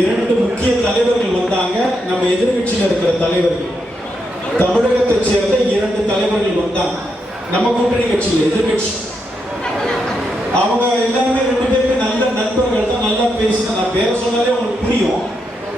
இரண்டு முக்கிய தலைவர்கள் வந்தாங்க. நம்ம எதிர்கட்சியில் இருக்கிற தலைவர்கள். தமிழகத்தை சேர்ந்த இரண்டு தலைவர்கள் வந்தாங்க. நம்ம கூட்டணி கட்சியில் எதிர்கட்சி அவங்க எல்லாருமே ரெண்டு பேருமே நல்ல நண்பர்கள் தான் நல்லா பேசின நான் பேரை சொன்னாலே உங்களுக்கு புரியும்.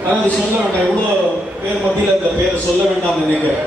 ஆனால் அது சொல்ல வேண்டாம். எவ்வளோ பேர் மத்தியில் அந்த பேரை சொல்ல வேண்டாம் நினைக்கிறேன்.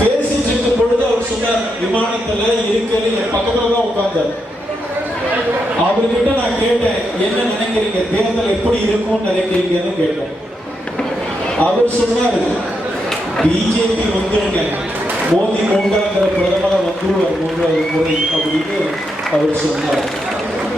பேசிட்டு இருக்கும் பொழுது அவர் சொன்னார் விமானத்தில் இருக்கிறது என் பக்கத்தில் தான் உட்கார்ந்தார். அவர்கிட்ட நான் கேட்டேன் என்ன நினைக்கிறீங்க? தேர்தல் எப்படி இருக்கும்னு நினைக்கிறீங்கன்னு கேட்டேன். அவர் சொன்னாரு பிஜேபி வந்துருங்க. மோடி மூன்றாங்கிற பிரதமரை வந்துருவார் மூன்றாவது முறை அப்படின்னு அவர் சொன்னார்.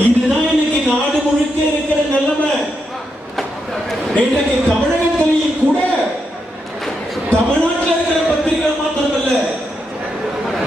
இதுதான் இன்னைக்கு நாடு முழுக்க இருக்கிற நிலைமை. இன்றைக்கு தமிழகத்திலேயும் கூட தமிழ்நாட்டில் இருக்கிற பத்திரிகை மாத்திரமல்ல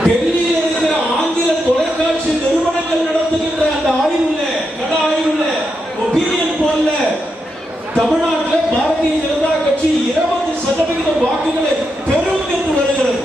டெல்லியில் இருக்கிற ஆங்கில தொலைக்காட்சி நிறுவனங்கள் நடத்துகிற அந்த கட போல்ல. தமிழ்நாட்டில் பாரதிய ஜனதா கட்சி இருபது சதவிகிதம் வாக்குகளை என்று வருகிறது.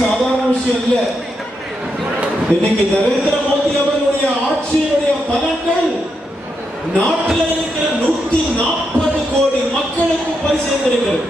சாதாரண விஷயம் இல்ல. இன்னைக்கு நரேந்திர மோடி அவர்களுடைய ஆட்சியினுடைய பலன்கள் நாட்டில் இருக்கிற நூத்தி நாற்பது கோடி மக்களுக்கு போய் சேர்ந்திருக்கிறது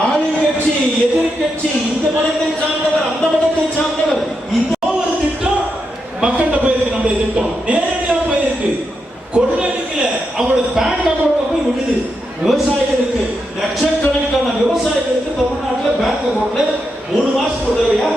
ஆளுங்கட்சி எதிர்கட்சி இந்த மதத்தை சார்ந்தவர் அந்த மக்கள்கிட்ட போயிருக்கு நம்முடைய திட்டம். நேரடியாக போயிருக்கு. கொள்ளடிக்கல. அவங்களோட பேங்க் அக்கௌண்ட்ல போய் விழுது. விவசாயிகளுக்கு லட்சக்கணக்கான விவசாயிகளுக்கு தமிழ்நாட்டில் பேங்க் அக்கௌண்ட்ல மூணு மாசம் உதவியா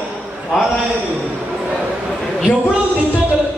ஆறாயிரம் எவ்வளவு திட்டங்கள்?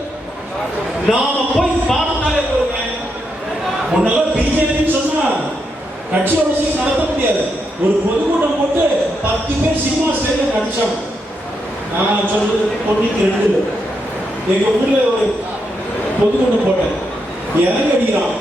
நாம போய் பார்த்தாலே போதுங்க முன்னெல்லாம் பிஜேபி சொன்னா கட்சி அரசியல் நடத்த முடியாது. ஒரு பொதுக்கூட்டம் போட்டு பத்து பேர் சினிமா ஸ்டைல நடிச்சாங்க. நான் சொல்றது தொண்ணூத்தி ரெண்டு. எங்க ஊர்ல ஒரு பொதுக்கூட்டம் போட்டேன். இறங்க அடிக்கிறான்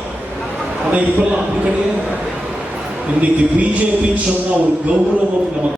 ஆனா இப்பெல்லாம் அப்படி கிடையாது. இன்னைக்கு பிஜேபி சொன்னா ஒரு கௌரவம் நமக்கு